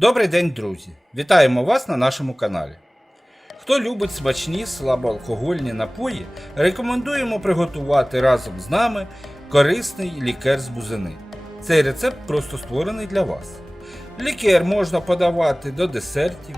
Добрий день, друзі! Вітаємо вас на нашому каналі. Хто любить смачні слабоалкогольні напої, рекомендуємо приготувати разом з нами корисний лікер з бузини. Цей рецепт просто створений для вас. Лікер можна подавати до десертів,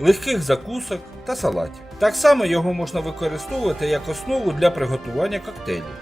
легких закусок та салатів. Так само його можна використовувати як основу для приготування коктейлів.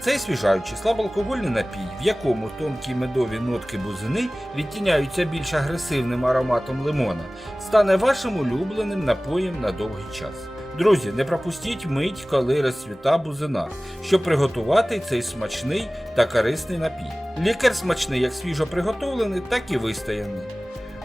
Цей свіжаючий слабоалкогольний напій, в якому тонкі медові нотки бузини відтіняються більш агресивним ароматом лимона, стане вашим улюбленим напоєм на довгий час. Друзі, не пропустіть мить, коли розцвіта бузина, щоб приготувати цей смачний та корисний напій. Лікар смачний як свіжо приготовлений, так і вистояний.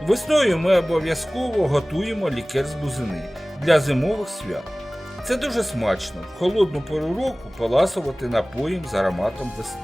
Весною ми обов'язково готуємо лікер з бузини для зимових свят. Це дуже смачно. В холодну пору року поласувати напоєм з ароматом весни.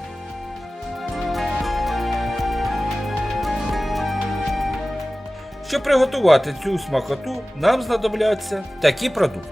Щоб приготувати цю смакоту, нам знадобляться такі продукти: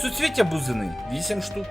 суцвіття бузини 8 штук,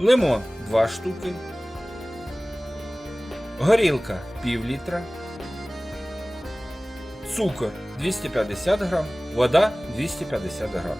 лимон 2 штуки, горілка пів літра, цукор 250 грам, вода 250 грам.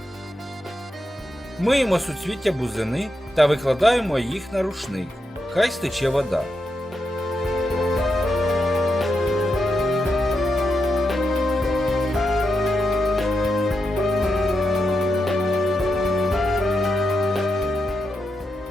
Миємо суцвіття бузини та викладаємо їх на рушник. Хай стече вода.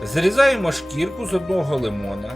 Зрізаємо шкірку з одного лимона.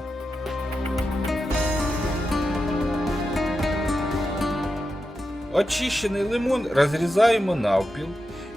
Очищений лимон розрізаємо навпіл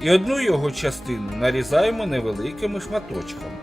і одну його частину нарізаємо невеликими шматочками.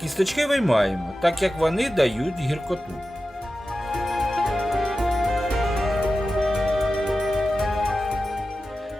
Кісточки виймаємо, так як вони дають гіркоту.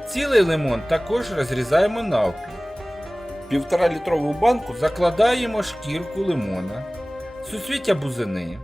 Цілий лимон також розрізаємо навпіл. Півтора літрову банку закладаємо шкірку лимона, суцвіття бузини.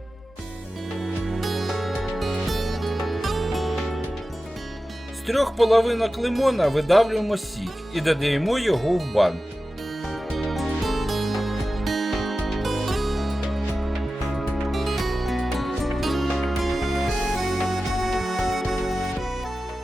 Трьох половинок лимона видавлюємо сік і додаємо його в банку.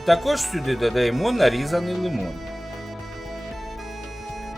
Також сюди додаємо нарізаний лимон.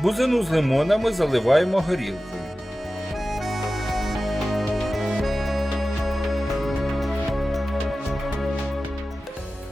Бузину з лимонами заливаємо горілкою.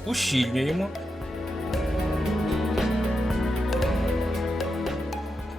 Ущільнюємо.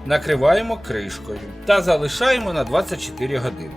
Накриваємо кришкою та залишаємо на 24 години.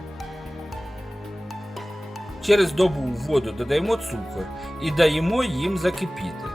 Через добу в воду додаємо цукор і даємо їм закипіти.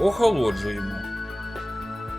Охолоджуємо.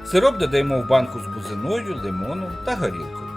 Сироп додаємо в банку з бузиною, лимоном та горілкою.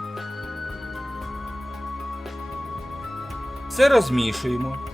Все розмішуємо.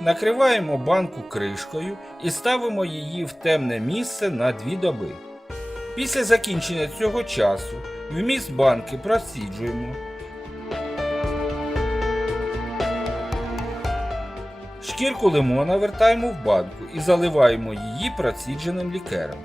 Накриваємо банку кришкою і ставимо її в темне місце на 2 доби. Після закінчення цього часу вміст банки просіджуємо. Шкірку лимона вертаємо в банку і заливаємо її процідженим лікером.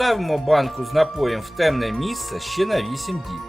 Ставимо банку з напоєм в темне місце ще на 8 діб.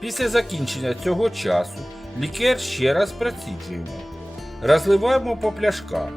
Після закінчення цього часу лікер ще раз проціджуємо. Розливаємо по пляшках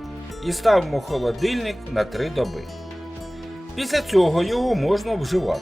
і ставимо холодильник на 3 доби. Після цього його можна вживати.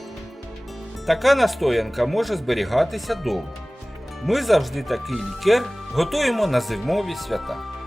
Така настоянка може зберігатися довго. Ми завжди такий лікер готуємо на зимові свята.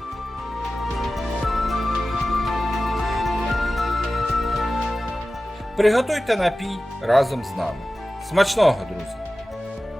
Приготуйте напій разом з нами. Смачного, друзі!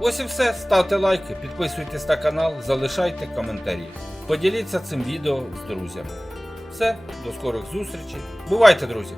Ось і все. Ставте лайки, підписуйтесь на канал, залишайте коментарі. Поділіться цим відео з друзями. Все, до скорих зустрічей. Бувайте, друзі!